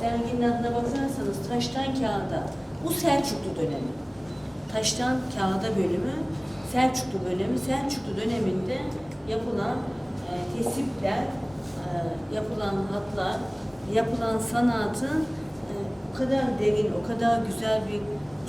serginin adına bakarsanız taştan kağıda. Bu Selçuklu dönemi. Taştan kağıda bölümü Selçuklu dönemi. Selçuklu döneminde yapılan e, tesipler, e, yapılan hatlar, yapılan sanatın e, o kadar derin, o kadar güzel bir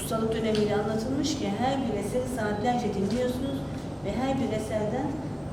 ustalık dönemiyle anlatılmış ki her bir eseri saatlerce dinliyorsunuz ve her bir eserden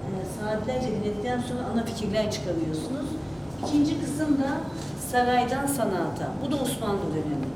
e, saatlerce dinledikten sonra ana fikirler çıkarıyorsunuz. İkinci kısım da saraydan sanata. Bu da Osmanlı dönemi.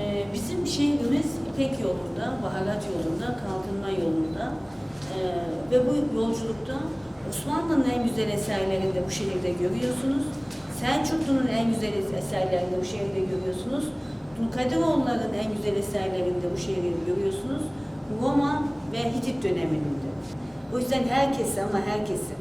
E, bizim şehrimiz İpek yolunda, baharat yolunda, kalkınma yolunda e, ve bu yolculukta Osmanlı'nın en güzel eserlerini de bu şehirde görüyorsunuz. Selçuklu'nun en güzel eserlerini de bu şehirde görüyorsunuz. Dulkadiroğulların en güzel eserlerini de bu şehirde görüyorsunuz. Roma ve Hitit döneminde. O yüzden herkese ama herkese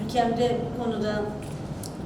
ülkemde bu konuda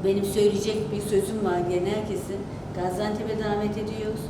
benim söyleyecek bir sözüm var gene herkesi. Gaziantep'e davet ediyoruz.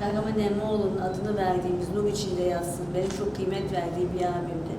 Kahraman Emmoğlu'nun adını verdiğimiz Nur içinde yazsın. Benim çok kıymet verdiğim bir abimdi.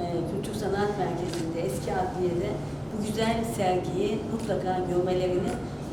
Ee, Kültür Sanat Merkezi'nde, eski adliyede bu güzel sergiyi mutlaka görmelerini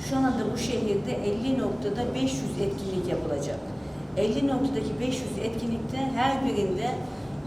şu anda bu şehirde 50 noktada 500 etkinlik yapılacak. 50 noktadaki 500 etkinlikte her birinde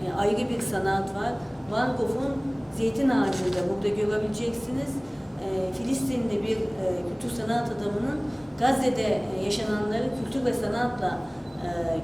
e, ayrı bir sanat var. Van Gogh'un Zeytin Ağacı'nda burada görebileceksiniz. E, Filistinli bir e, kültür sanat adamının Gazze'de e, yaşananları kültür ve sanatla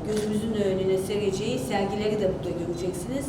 gözümüzün önüne sereceği sergileri de burada göreceksiniz.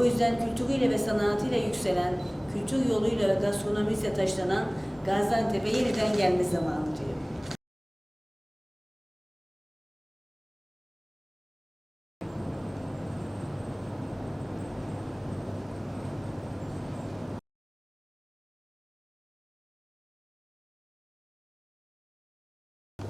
O yüzden kültürüyle ve sanatıyla yükselen, kültür yoluyla ve gastronomisiyle taşlanan Gaziantep'e yeniden gelme zamanı diyor.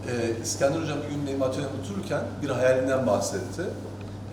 Ee, İskender Hocam bir gün benim atölyemde otururken bir hayalinden bahsetti.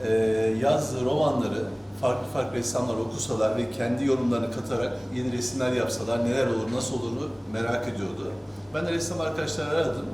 Ee, yazdığı romanları farklı farklı ressamlar okusalar ve kendi yorumlarını katarak yeni resimler yapsalar neler olur, nasıl olurunu merak ediyordu. Ben de ressam arkadaşlar aradım.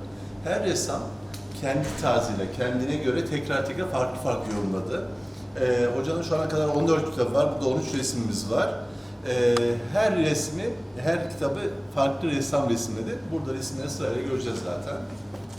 Her ressam kendi tarzıyla, kendine göre tekrar tekrar farklı farklı yorumladı. Ee, hocanın şu ana kadar 14 kitabı var, burada 13 resmimiz var. Ee, her resmi, her kitabı farklı ressam resimledi. Burada resimleri sırayla göreceğiz zaten.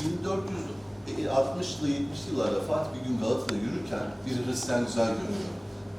1460'lı 70'li yıllarda Fatih bir gün Galata'da yürürken bir Hristiyan güzel görüyor.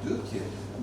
Diyor ki,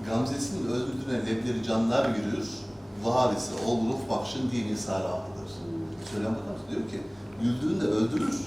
Gamzesinin öldürdüğüne lebleri canlar yürür, varisi ol ruh bakşın dini sarahıdır. Söyleyen bakar mısın? Diyor ki, güldüğünde öldürür,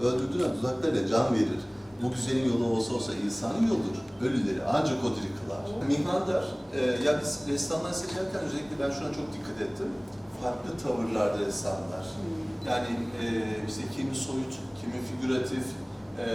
öldürdüğüne dudaklarıyla can verir. Bu güzelin yolu olsa olsa insanın yoludur. Ölüleri ancak o diri kılar. Mihmandar, e, ya biz ressamları seçerken özellikle ben şuna çok dikkat ettim. Farklı tavırlarda ressamlar. Yani e, işte figüratif, e,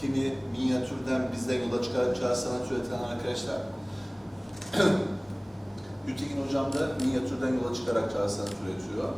kimi minyatürden bizden yola çıkarak çağ sanat üreten arkadaşlar. Gültekin Hocam da minyatürden yola çıkarak çağ sanat üretiyor.